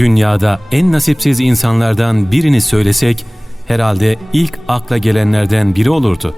Dünyada en nasipsiz insanlardan birini söylesek herhalde ilk akla gelenlerden biri olurdu.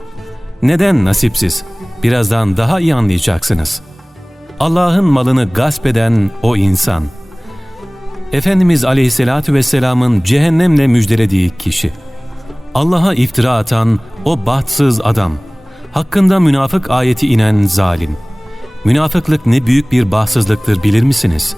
Neden nasipsiz? Birazdan daha iyi anlayacaksınız. Allah'ın malını gasp eden o insan. Efendimiz Aleyhisselatü Vesselam'ın cehennemle müjdelediği kişi. Allah'a iftira atan o bahtsız adam. Hakkında münafık ayeti inen zalim. Münafıklık ne büyük bir bahtsızlıktır bilir misiniz?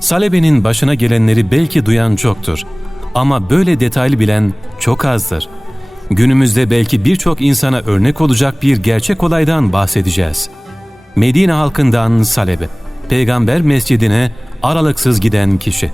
Salebe'nin başına gelenleri belki duyan çoktur. Ama böyle detaylı bilen çok azdır. Günümüzde belki birçok insana örnek olacak bir gerçek olaydan bahsedeceğiz. Medine halkından Salebe, Peygamber mescidine aralıksız giden kişi.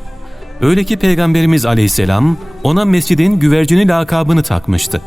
Öyle ki Peygamberimiz aleyhisselam ona mescidin güvercini lakabını takmıştı.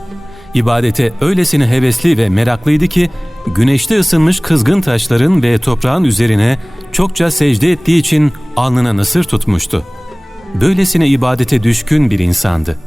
İbadete öylesine hevesli ve meraklıydı ki güneşte ısınmış kızgın taşların ve toprağın üzerine çokça secde ettiği için alnına nasır tutmuştu. Böylesine ibadete düşkün bir insandı.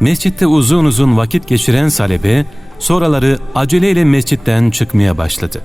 Mescitte uzun uzun vakit geçiren Salebe, sonraları aceleyle mescitten çıkmaya başladı.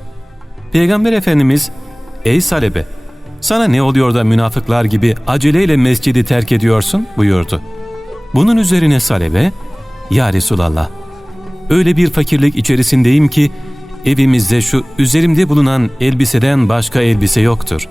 Peygamber Efendimiz, ''Ey Salebe, sana ne oluyor da münafıklar gibi aceleyle mescidi terk ediyorsun?'' buyurdu. Bunun üzerine Salebe, ''Ya Resulallah, öyle bir fakirlik içerisindeyim ki evimizde şu üzerimde bulunan elbiseden başka elbise yoktur.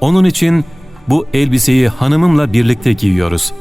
Onun için bu elbiseyi hanımımla birlikte giyiyoruz.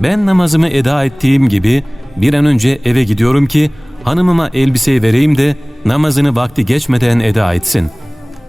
Ben namazımı eda ettiğim gibi bir an önce eve gidiyorum ki hanımıma elbiseyi vereyim de namazını vakti geçmeden eda etsin.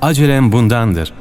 Acelem bundandır.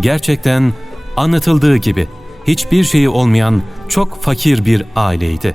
Gerçekten anlatıldığı gibi hiçbir şeyi olmayan çok fakir bir aileydi.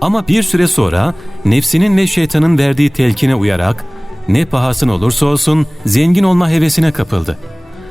Ama bir süre sonra nefsinin ve şeytanın verdiği telkine uyarak ne pahasın olursa olsun zengin olma hevesine kapıldı.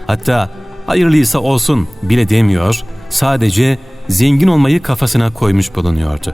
Hatta hayırlıysa olsun bile demiyor, sadece zengin olmayı kafasına koymuş bulunuyordu.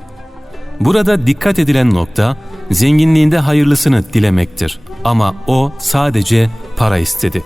Burada dikkat edilen nokta zenginliğinde hayırlısını dilemektir ama o sadece para istedi.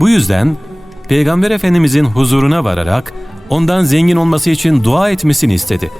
Bu yüzden Peygamber Efendimizin huzuruna vararak ondan zengin olması için dua etmesini istedi.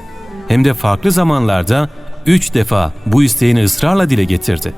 Hem de farklı zamanlarda üç defa bu isteğini ısrarla dile getirdi.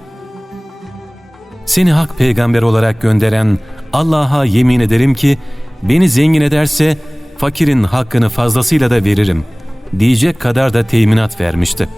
Seni hak peygamber olarak gönderen Allah'a yemin ederim ki beni zengin ederse fakirin hakkını fazlasıyla da veririm diyecek kadar da teminat vermişti.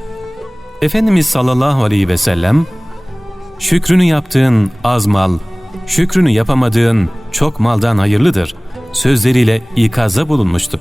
Efendimiz sallallahu aleyhi ve sellem şükrünü yaptığın az mal, şükrünü yapamadığın çok maldan hayırlıdır sözleriyle ikazda bulunmuştu.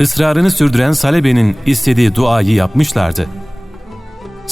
Israrını sürdüren Salebe'nin istediği duayı yapmışlardı.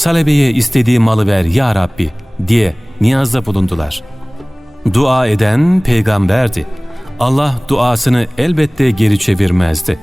Salebe'ye istediği malı ver ya Rabbi diye niyazda bulundular. Dua eden peygamberdi. Allah duasını elbette geri çevirmezdi.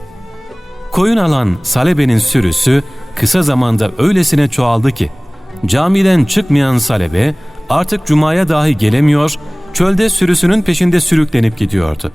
Koyun alan Salebe'nin sürüsü kısa zamanda öylesine çoğaldı ki camiden çıkmayan Salebe artık cumaya dahi gelemiyor, çölde sürüsünün peşinde sürüklenip gidiyordu.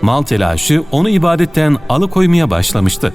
Mal telaşı onu ibadetten alıkoymaya başlamıştı.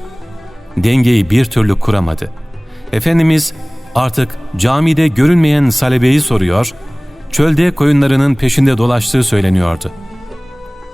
Dengeyi bir türlü kuramadı. Efendimiz artık camide görünmeyen Salebe'yi soruyor, çölde koyunlarının peşinde dolaştığı söyleniyordu.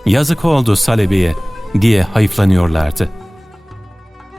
Yazık oldu Salebe'ye diye hayıflanıyorlardı.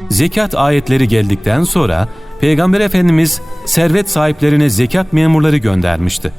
Zekat ayetleri geldikten sonra Peygamber Efendimiz servet sahiplerine zekat memurları göndermişti.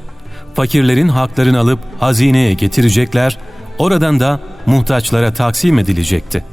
Fakirlerin haklarını alıp hazineye getirecekler, oradan da muhtaçlara taksim edilecekti.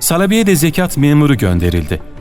Salabiye de zekat memuru gönderildi.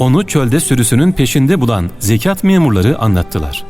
Onu çölde sürüsünün peşinde bulan zekat memurları anlattılar.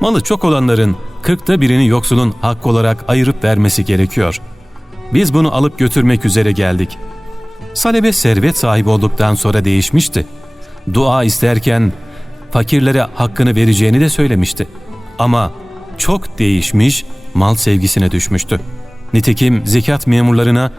Malı çok olanların kırkta birini yoksulun hakkı olarak ayırıp vermesi gerekiyor. Biz bunu alıp götürmek üzere geldik. Salebe servet sahibi olduktan sonra değişmişti. Dua isterken fakirlere hakkını vereceğini de söylemişti. Ama çok değişmiş, mal sevgisine düşmüştü. Nitekim zekat memurlarına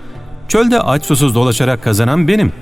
çölde aç susuz dolaşarak kazanan benim.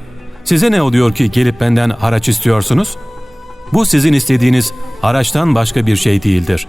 Size ne oluyor ki gelip benden haraç istiyorsunuz? Bu sizin istediğiniz haraçtan başka bir şey değildir.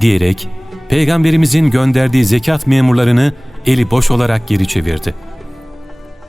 Diyerek Peygamberimizin gönderdiği zekat memurlarını eli boş olarak geri çevirdi.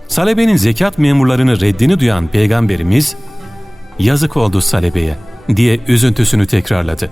Salebe'nin zekat memurlarını reddini duyan Peygamberimiz, yazık oldu Salebe'ye diye üzüntüsünü tekrarladı.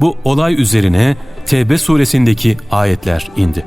Bu olay üzerine Tevbe suresindeki ayetler indi.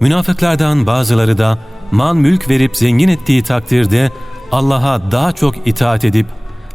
Münafıklardan bazıları da mal mülk verip zengin ettiği takdirde Allah'a daha çok itaat edip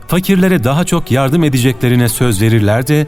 fakirlere daha çok yardım edeceklerine söz verirler de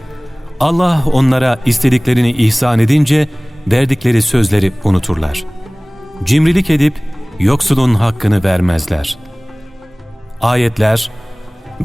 Allah onlara istediklerini ihsan edince verdikleri sözleri unuturlar. cimrilik edip yoksulun hakkını vermezler. Ayetler,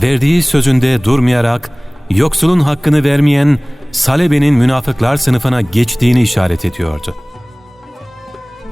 verdiği sözünde durmayarak yoksulun hakkını vermeyen Salebe'nin münafıklar sınıfına geçtiğini işaret ediyordu.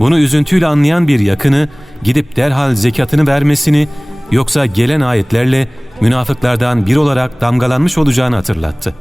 Bunu üzüntüyle anlayan bir yakını gidip derhal zekatını vermesini yoksa gelen ayetlerle münafıklardan bir olarak damgalanmış olacağını hatırlattı.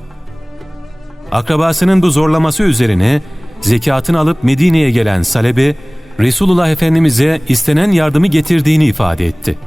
Akrabasının bu zorlaması üzerine zekatını alıp Medine'ye gelen Salebe, Resulullah Efendimiz'e istenen yardımı getirdiğini ifade etti.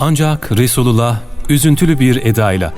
Ancak Resulullah üzüntülü bir edayla,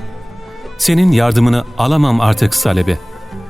''Senin yardımını alamam artık Salebe,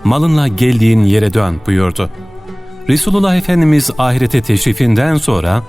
malınla geldiğin yere dön.'' buyurdu. Resulullah Efendimiz ahirete teşrifinden sonra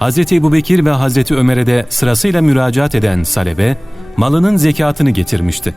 Hz. Ebu Bekir ve Hz. Ömer'e de sırasıyla müracaat eden Salebe, malının zekatını getirmişti.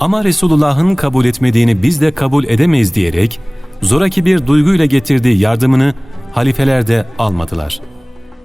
Ama Resulullah'ın kabul etmediğini biz de kabul edemeyiz diyerek zoraki bir duyguyla getirdiği yardımını halifeler de almadılar.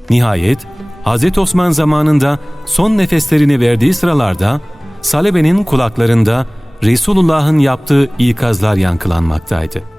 Nihayet Hz. Osman zamanında son nefeslerini verdiği sıralarda Salebe'nin kulaklarında Resulullah'ın yaptığı ikazlar yankılanmaktaydı.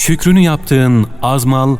Şükrünü yaptığın az mal,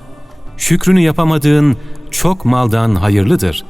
şükrünü yapamadığın çok maldan hayırlıdır.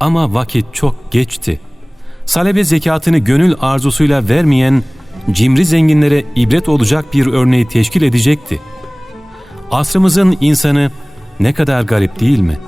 Ama vakit çok geçti. Salebe zekatını gönül arzusuyla vermeyen cimri zenginlere ibret olacak bir örneği teşkil edecekti. Asrımızın insanı ne kadar garip değil mi?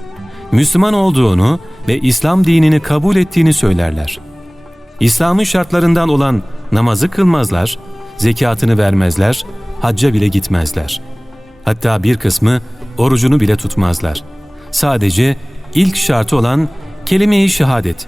Müslüman olduğunu ve İslam dinini kabul ettiğini söylerler. İslam'ın şartlarından olan namazı kılmazlar, zekatını vermezler, hacca bile gitmezler. Hatta bir kısmı orucunu bile tutmazlar. Sadece ilk şartı olan kelime-i şehadet.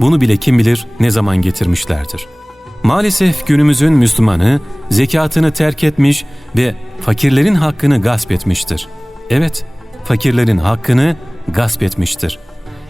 Bunu bile kim bilir ne zaman getirmişlerdir. Maalesef günümüzün Müslümanı zekatını terk etmiş ve fakirlerin hakkını gasp etmiştir. Evet, fakirlerin hakkını gasp etmiştir.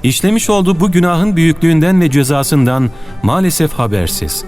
İşlemiş olduğu bu günahın büyüklüğünden ve cezasından maalesef habersiz.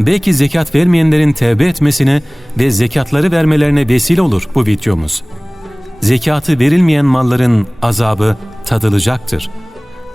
Belki zekat vermeyenlerin tevbe etmesine ve zekatları vermelerine vesile olur bu videomuz. Zekatı verilmeyen malların azabı tadılacaktır.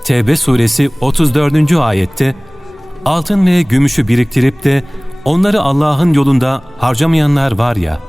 Tevbe suresi 34. ayette altın ve gümüşü biriktirip de onları Allah'ın yolunda harcamayanlar var ya,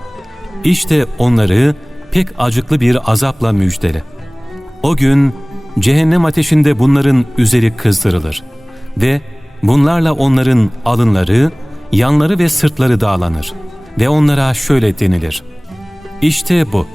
işte onları pek acıklı bir azapla müjdele. O gün cehennem ateşinde bunların üzeri kızdırılır ve bunlarla onların alınları, yanları ve sırtları dağlanır ve onlara şöyle denilir. İşte bu,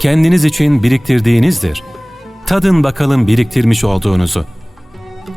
kendiniz için biriktirdiğinizdir. Tadın bakalım biriktirmiş olduğunuzu.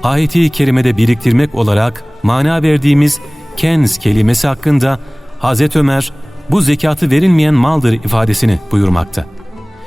Ayeti kerimede biriktirmek olarak mana verdiğimiz kenz kelimesi hakkında Hz. Ömer bu zekatı verilmeyen maldır ifadesini buyurmakta.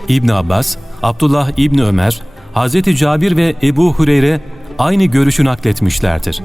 İbn Abbas, Abdullah İbni Ömer, Hz. Cabir ve Ebu Hureyre aynı görüşü nakletmişlerdir.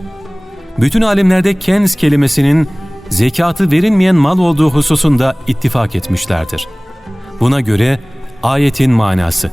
Bütün alimlerde kenz kelimesinin zekatı verilmeyen mal olduğu hususunda ittifak etmişlerdir. Buna göre ayetin manası,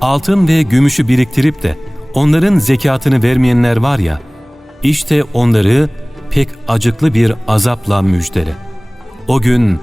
altın ve gümüşü biriktirip de onların zekatını vermeyenler var ya, işte onları pek acıklı bir azapla müjdele. O gün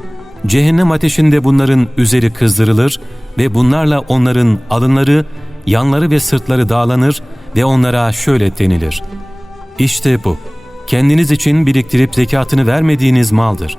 cehennem ateşinde bunların üzeri kızdırılır ve bunlarla onların alınları, yanları ve sırtları dağlanır ve onlara şöyle denilir. İşte bu, kendiniz için biriktirip zekatını vermediğiniz maldır.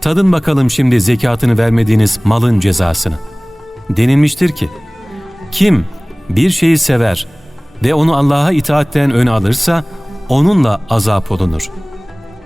Tadın bakalım şimdi zekatını vermediğiniz malın cezasını. Denilmiştir ki, kim bir şeyi sever ve onu Allah'a itaatten öne alırsa onunla azap olunur.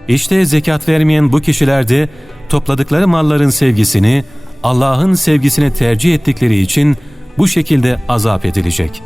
İşte zekat vermeyen bu kişiler de topladıkları malların sevgisini Allah'ın sevgisine tercih ettikleri için bu şekilde azap edilecek.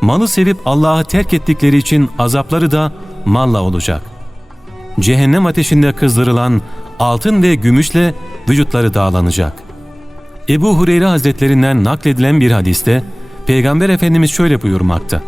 Malı sevip Allah'ı terk ettikleri için azapları da malla olacak. Cehennem ateşinde kızdırılan altın ve gümüşle vücutları dağlanacak. Ebu Hureyre Hazretlerinden nakledilen bir hadiste Peygamber Efendimiz şöyle buyurmakta.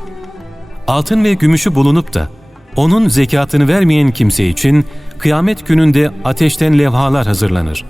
Altın ve gümüşü bulunup da onun zekatını vermeyen kimse için kıyamet gününde ateşten levhalar hazırlanır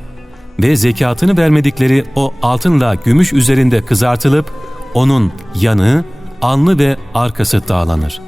ve zekatını vermedikleri o altınla gümüş üzerinde kızartılıp onun yanı, alnı ve arkası dağlanır.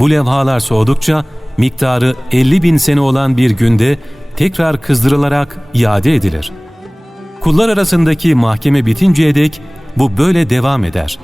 Bu levhalar soğudukça miktarı 50 bin sene olan bir günde tekrar kızdırılarak iade edilir. Kullar arasındaki mahkeme bitinceye dek bu böyle devam eder.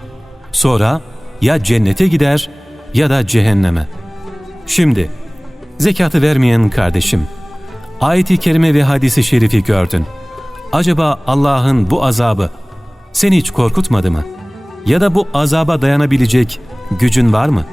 Sonra ya cennete gider ya da cehenneme. Şimdi zekatı vermeyen kardeşim, ayeti kerime ve hadisi şerifi gördün. Acaba Allah'ın bu azabı seni hiç korkutmadı mı? Ya da bu azaba dayanabilecek gücün var mı?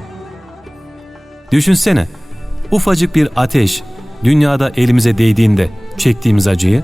Düşünsene, ufacık bir ateş dünyada elimize değdiğinde çektiğimiz acıyı,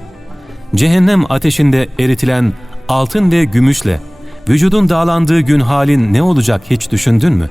cehennem ateşinde eritilen altın ve gümüşle vücudun dağlandığı gün halin ne olacak hiç düşündün mü?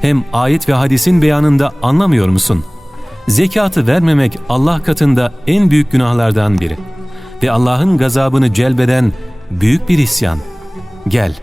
Hem ayet ve hadisin beyanında anlamıyor musun? Zekatı vermemek Allah katında en büyük günahlardan biri ve Allah'ın gazabını celbeden büyük bir isyan. Gel,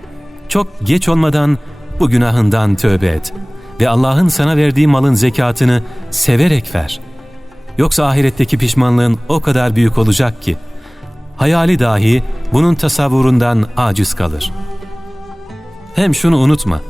çok geç olmadan bu günahından tövbe et ve Allah'ın sana verdiği malın zekatını severek ver. Yoksa ahiretteki pişmanlığın o kadar büyük olacak ki, hayali dahi bunun tasavvurundan aciz kalır. Hem şunu unutma,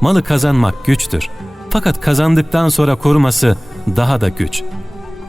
malı kazanmak güçtür. Fakat kazandıktan sonra koruması daha da güç.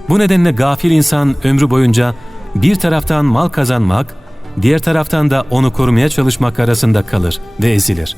Bu nedenle gafil insan ömrü boyunca bir taraftan mal kazanmak, diğer taraftan da onu korumaya çalışmak arasında kalır ve ezilir.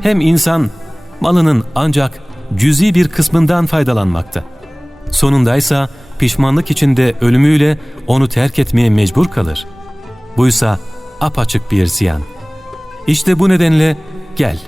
Hem insan malının ancak cüzi bir kısmından faydalanmakta. Sonundaysa pişmanlık içinde ölümüyle onu terk etmeye mecbur kalır. Buysa apaçık bir ziyan. İşte bu nedenle gel,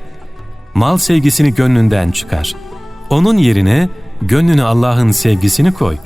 mal sevgisini gönlünden çıkar. Onun yerine gönlüne Allah'ın sevgisini koy.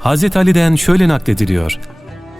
Hz. Ali'den şöyle naklediliyor.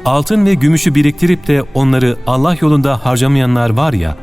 Altın ve gümüşü biriktirip de onları Allah yolunda harcamayanlar var ya,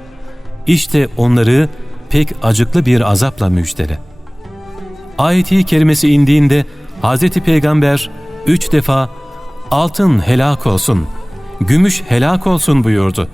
işte onları pek acıklı bir azapla müjdele. Ayeti kerimesi indiğinde Hz. Peygamber üç defa altın helak olsun, gümüş helak olsun buyurdu.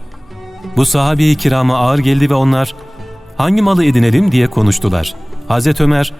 Bu sahabe-i kirama ağır geldi ve onlar hangi malı edinelim diye konuştular. Hz. Ömer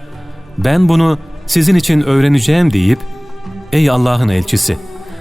ben bunu sizin için öğreneceğim deyip ey Allah'ın elçisi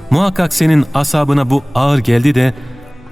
muhakkak senin asabına bu ağır geldi de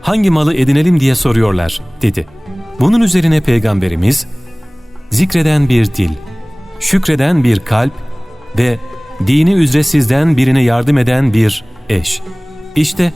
hangi malı edinelim diye soruyorlar dedi. Bunun üzerine Peygamberimiz zikreden bir dil, şükreden bir kalp ve dini üzere sizden birine yardım eden bir eş. İşte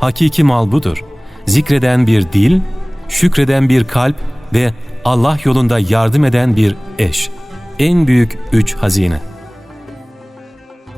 hakiki mal budur. Zikreden bir dil, şükreden bir kalp ve Allah yolunda yardım eden bir eş. En büyük üç hazine.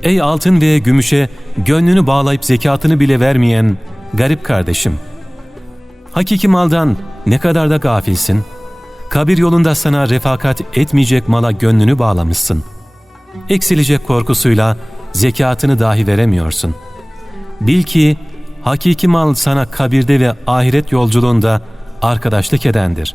Ey altın ve gümüşe gönlünü bağlayıp zekatını bile vermeyen garip kardeşim. Hakiki maldan ne kadar da gafilsin. Kabir yolunda sana refakat etmeyecek mala gönlünü bağlamışsın. Eksilecek korkusuyla zekatını dahi veremiyorsun. Bil ki hakiki mal sana kabirde ve ahiret yolculuğunda arkadaşlık edendir.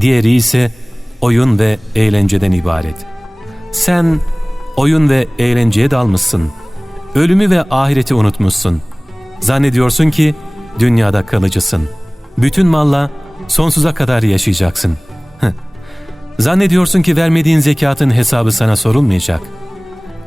Diğeri ise oyun ve eğlenceden ibaret. Sen oyun ve eğlenceye dalmışsın. Ölümü ve ahireti unutmuşsun. Zannediyorsun ki dünyada kalıcısın. Bütün malla sonsuza kadar yaşayacaksın. Zannediyorsun ki vermediğin zekatın hesabı sana sorulmayacak.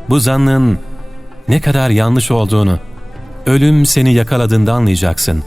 Bu zannın ne kadar yanlış olduğunu, ölüm seni yakaladığında anlayacaksın.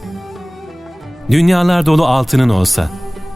Dünyalar dolu altının olsa,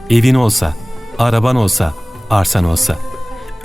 evin olsa, araban olsa, arsan olsa,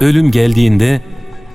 ölüm geldiğinde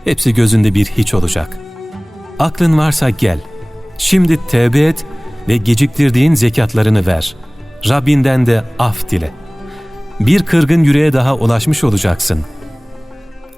hepsi gözünde bir hiç olacak. Aklın varsa gel, şimdi tevbe et ve geciktirdiğin zekatlarını ver. Rabbinden de af dile. Bir kırgın yüreğe daha ulaşmış olacaksın.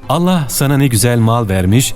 Allah sana ne güzel mal vermiş,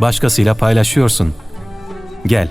başkasıyla paylaşıyorsun. Gel,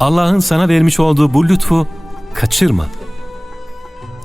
Allah'ın sana vermiş olduğu bu lütfu kaçırma.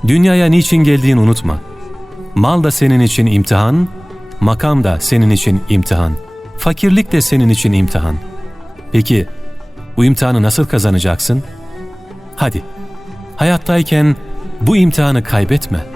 Dünyaya niçin geldiğini unutma. Mal da senin için imtihan, makam da senin için imtihan, fakirlik de senin için imtihan. Peki bu imtihanı nasıl kazanacaksın? Hadi, hayattayken bu imtihanı kaybetme.''